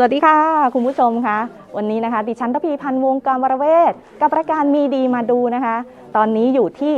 สวัสดีค่ะ คุณผู้ชมคะวันนี้นะคะ ดิฉันทพีพันธ์วงการวรเวทกับรายการมีดีมาดูนะคะ ตอนนี้อยู่ที่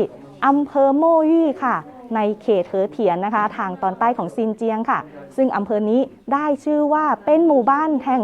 อำเภอโมยี่ค่ะ ในเขตเฮอเทียนนะคะ ทางตอนใต้ของซินเจียงค่ะ ซึ่งอำเภอนี้ได้ชื่อว่าเป็นหมู่บ้านแห่ง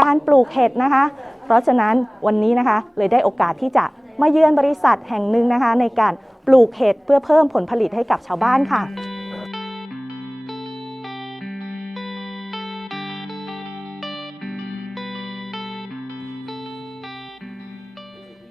การปลูกเห็ดนะคะ เพราะฉะนั้นวันนี้นะคะเลยได้โอกาสที่จะมาเยือนบริษัทแห่งหนึ่งนะคะ ในการปลูกเห็ดเพื่อเพิ่มผลผลิตให้กับชาวบ้านค่ะ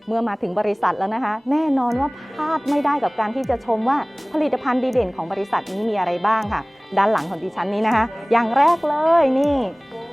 เมื่อมาถึงบริษัทแล้วนะคะ แน่นอนว่าพลาดไม่ได้กับการที่จะชมว่าผลิตภัณฑ์ดีเด่นของบริษัทนี้มีอะไรบ้างค่ะ ด้านหลังของดิฉันนี้นะคะ อย่างแรกเลยนี่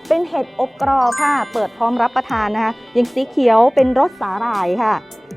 เป็นเห็ดอบกรอบค่ะ เปิดพร้อมรับประทานนะคะอย่างสีเขียวเป็นรสสาหร่ายค่ะ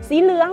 สีเหลือง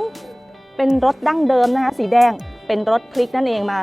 เป็นรสดั้งเดิมนะคะ สีแดงเป็นรสพริกนั่นเองมา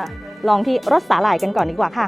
ลองที่รสสาหร่ายกันก่อนดีกว่าค่ะ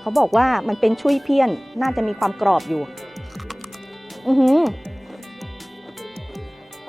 เขาบอกว่ามันเป็นชุยเพี้ยนน่าจะมีความกรอบอยู่ อือหือ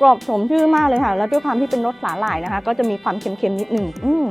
กรอบสมชื่อมากเลยค่ะ แล้วด้วยความที่เป็นรสสาหร่ายนะคะ ก็จะมีความเค็มๆนิดหนึ่งอืม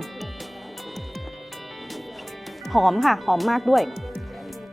หอมค่ะ หอมมากด้วย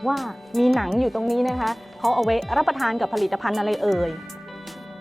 ว่ามีหนังอยู่ตรงนี้นะคะเขาเอาไว้รับประทานกับผลิตภัณฑ์อะไรเอ่ย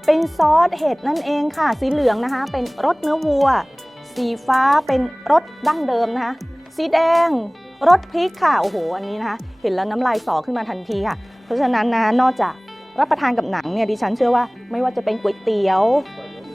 เป็นซอสเห็ดนั่นเองค่ะ สีเหลืองนะคะ เป็นรสเนื้อวัว สีฟ้าเป็นรสดั้งเดิมนะคะ สีแดงรสพริกค่ะโอ้โหอันนี้นะคะ เห็นแล้วน้ำลายสอขึ้นมาทันทีค่ะ เพราะฉะนั้นนะนอกจาก รับประทานกับหนังเนี่ยดิฉันเชื่อว่าไม่ว่าจะเป็นก๋วยเตี๋ยว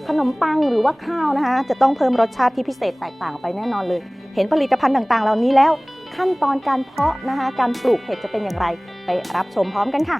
ขนมปังหรือว่าข้าวนะคะ จะต้องเพิ่มรสชาติที่พิเศษแตกต่างไปแน่นอนเลย เห็นผลิตภัณฑ์ต่างๆ เหล่านี้แล้ว ขั้นตอนการเพาะนะคะการปลูกเห็ดจะเป็นอย่างไร ไปรับชมพร้อมกันค่ะ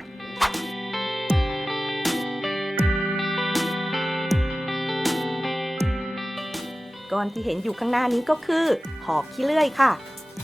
ก้อนที่เห็นอยู่ข้างหน้านี้ก็คือ หอกขี้เลื่อยค่ะ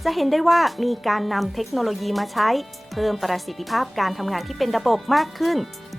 จะเห็นได้ว่ามีการนำเทคโนโลยีมาใช้ พิ่มประสิทธิภาพการทำงานที่เป็นระบบมากขึ้น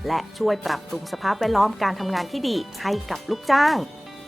และช่วยปรับปรุงสภาพแวดล้อมการทำงานที่ดีให้กับลูกจ้าง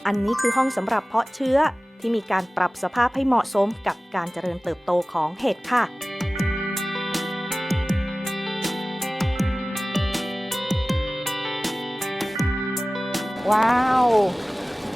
อันนี้คือห้องสำหรับเพาะเชื้อที่มีการปรับสภาพให้เหมาะสมกับการเจริญเติบโตของเห็ดค่ะว้าว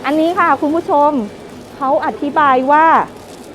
อันนี้ค่ะคุณผู้ชมเขาอธิบายว่า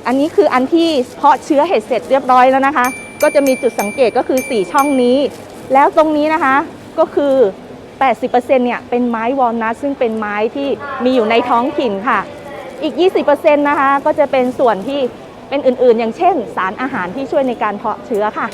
อันนี้คืออันที่เพาะเชื้อเห็ดเสร็จเรียบร้อยแล้วนะคะ ก็จะมีจุดสังเกตก็คือ 4 ช่องนี้ แล้วตรงนี้นะคะก็คือ 80%เนี่ยเป็นไม้วอลนัทซึ่งเป็นไม้ที่มีอยู่ในท้องถิ่นค่ะ อีก 20%นะคะก็จะเป็นส่วนที่เป็นอื่นๆ อย่างเช่น สารอาหารที่ช่วยในการเพาะเชื้อค่ะ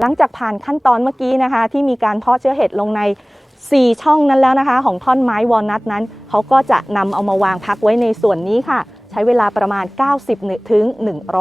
หลังจากผ่านขั้นตอนเมื่อกี้นะคะ ที่มีการเพาะเชื้อเห็ดลงใน 4 ช่องนั้นแล้วนะคะ ของท่อนไม้วอลนัทนั้น เขาก็จะนำเอามาวางพักไว้ในส่วนนี้ค่ะ ใช้เวลาประมาณ 90 ถึง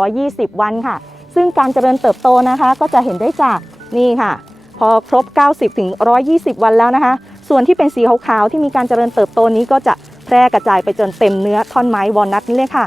120 วันค่ะ ซึ่งการเจริญเติบโตนะคะก็จะเห็นได้จากนี่ค่ะ พอครบ 90 ถึง 120 วันแล้วนะคะ ส่วนที่เป็นสีขาวๆที่มีการเจริญเติบโตนี้ก็จะแพร่กระจายไปจนเต็มเนื้อท่อนไม้วอลนัทนี่เลยค่ะ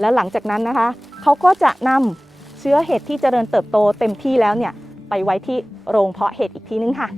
แล้วหลังจากนั้นนะคะ เขาก็จะนำเชื้อเห็ดที่เจริญเติบโตเต็มที่แล้วเนี่ยไปไว้ที่โรงเพาะเห็ดอีกทีนึงค่ะ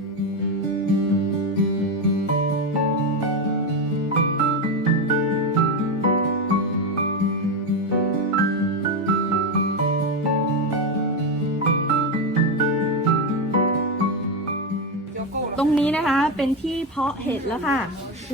นี้นะคะ เป็นที่เพาะเห็ดแล้วค่ะ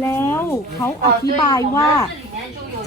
แล้วเขาอธิบายว่า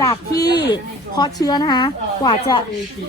จากที่เพาะเชื้อนะคะ กว่าจะ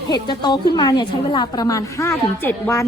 เห็ดจะโตขึ้นมาเนี่ยใช้เวลาประมาณ 5-7 วัน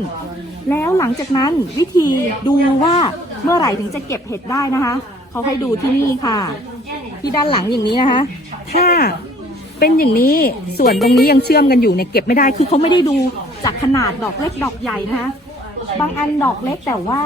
แล้วหลังจากนั้นวิธีดูว่าเมื่อไหร่ถึงจะเก็บเห็ดได้นะคะ เขาให้ดูที่นี่ค่ะ ที่ด้านหลังอย่างนี้นะคะ ถ้าเป็นอย่างนี้ส่วนตรงนี้ยังเชื่อมกันอยู่เนี่ยเก็บไม่ได้คือเขาไม่ได้ดูจากขนาดดอกเล็กดอกใหญ่นะคะ บางอันดอกเล็กแต่ว่า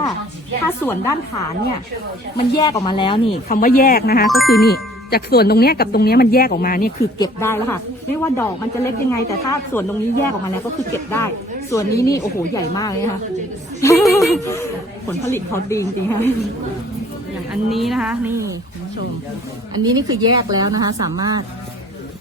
ถ้าส่วนด้านฐานเนี่ย มันแยกออกมาแล้วนี่คำว่าแยกนะคะ ก็คือนี่จากส่วนตรงนี้กับตรงนี้มันแยกออกมาเนี่ยคือเก็บได้แล้วค่ะ ไม่ว่าดอกมันจะเล็กยังไง แต่ถ้าส่วนตรงนี้แยกออกมาแล้วก็คือเก็บได้ ส่วนนี้นี่โอ้โหใหญ่มากเลยค่ะ ผลผลิตเขาดีจริงค่ะอย่างอันนี้นะคะ นี่คุณผู้ชม อันนี้นี่คือแยกแล้วนะคะ สามารถ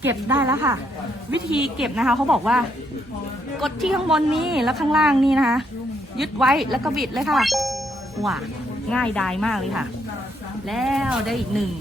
เก็บได้แล้วค่ะ วิธีเก็บนะคะเขาบอกว่า กดที่ข้างบนนี่แล้วข้างล่างนี่นะคะ ยึดไว้แล้วก็บิดเลยค่ะว้าง่ายดายมากเลยค่ะ แล้วได้อีกหนึ่ง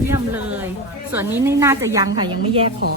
เยี่ยมเลย ส่วนนี้นี่น่าจะยังค่ะยังไม่แยกคอ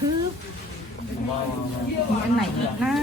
ฮึบมีอันไหนอีกนะ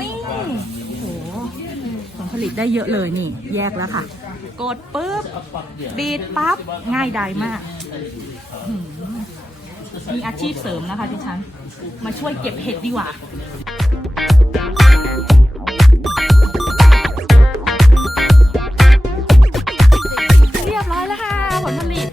นี่โอ้โหผลผลิตได้เยอะเลยนี่ แยกแล้วค่ะ กดปุ๊บบีดปั๊บง่ายดายมาก มีอาชีพเสริมนะคะดิฉัน มาช่วยเก็บเห็ดดีกว่าเรียบร้อยแล้วค่ะผลผลิต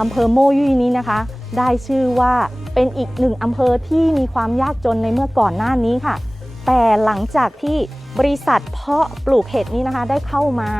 อำเภอโมยุยนี้นะคะ ได้ชื่อว่าเป็นอีกหนึ่งอำเภอที่มีความยากจนในเมื่อก่อนหน้านี้ค่ะ แต่หลังจากที่บริษัทเพาะปลูกเห็ดนี้นะคะได้เข้ามา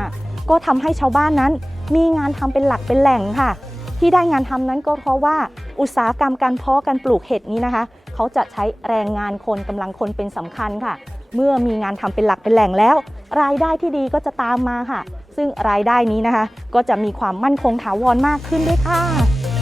ก็ทำให้ชาวบ้านนั้น มีงานทำเป็นหลักเป็นแหล่งค่ะ ที่ได้งานทำนั้นก็เพราะว่าอุตสาหกรรมการเพาะการปลูกเห็ดนี้นะคะ เขาจะใช้แรงงานคนกำลังคนเป็นสำคัญค่ะ เมื่อมีงานทำเป็นหลักเป็นแหล่งแล้ว รายได้ที่ดีก็จะตามมาค่ะ ซึ่งรายได้นี้นะคะ ก็จะมีความมั่นคงถาวรมากขึ้นด้วยค่ะ